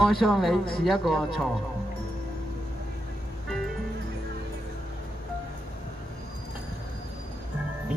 爱上你是一个错。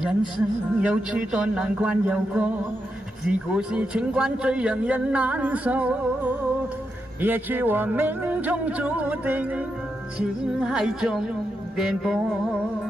人生有许多难关要过，几乎是情关最让人难受。也许我命中注定情海中颠簸。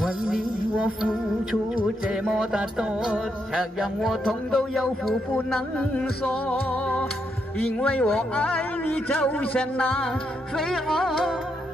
为你我付出这么的多，却让我痛都有苦不能说。因为我爱你，就像那飞蛾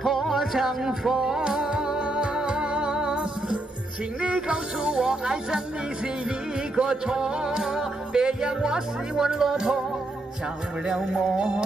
破墙风。请你告诉我，爱上你是一个错，别让我失魂落魄着了魔。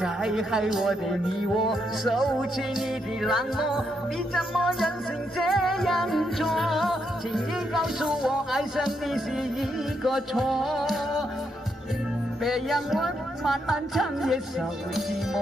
再害我的你我，受起你的冷漠，你怎么忍个错，别让我漫漫长夜受寂寞。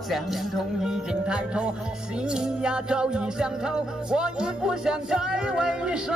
伤痛已经太多，心呀早已伤透，我已不想再为谁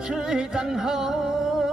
去等候。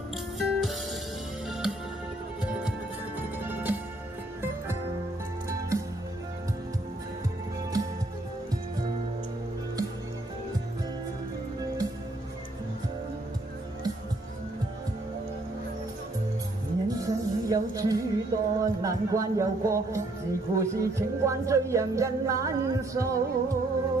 有许多难关要过，几乎是情关最让人难受。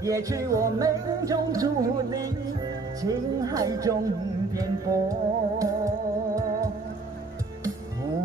也许我命中注定情海中颠簸，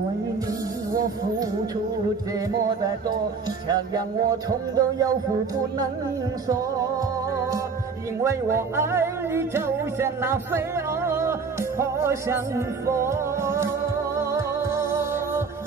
为你我付出这么的多，却让我痛都有苦不能说。因为我爱你，就像那飞蛾扑向火。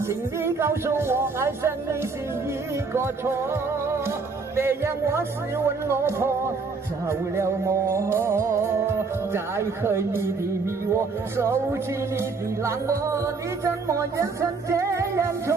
请你告诉我，爱上你是一个错，别让我失魂落魄着了魔。再恨你的迷惑，收起你的冷漠，你怎么忍成这样做？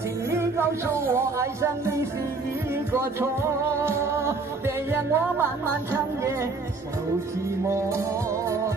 请你告诉我，爱上你是一个错，别让我漫漫长夜受寂寞。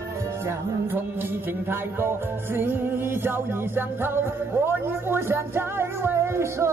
伤痛已经太多，心已早已伤透，我已不想再为谁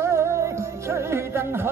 去等候。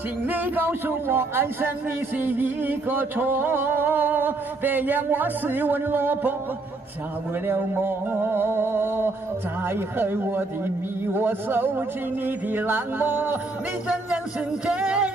请你告诉我，爱上你是一个错，别让我失魂落魄着了魔。再害我的迷惑，受起你的冷漠，你怎忍心这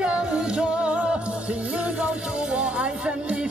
样做？请你告诉我，爱上你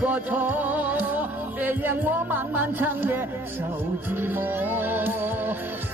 是一个错，别让我漫漫长夜受寂寞。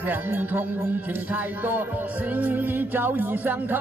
伤痛已经太多，心已早已伤透，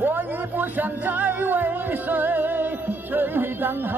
我已不想再为谁去等候。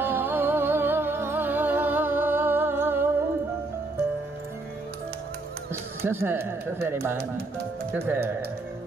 谢谢，谢谢你们，谢谢。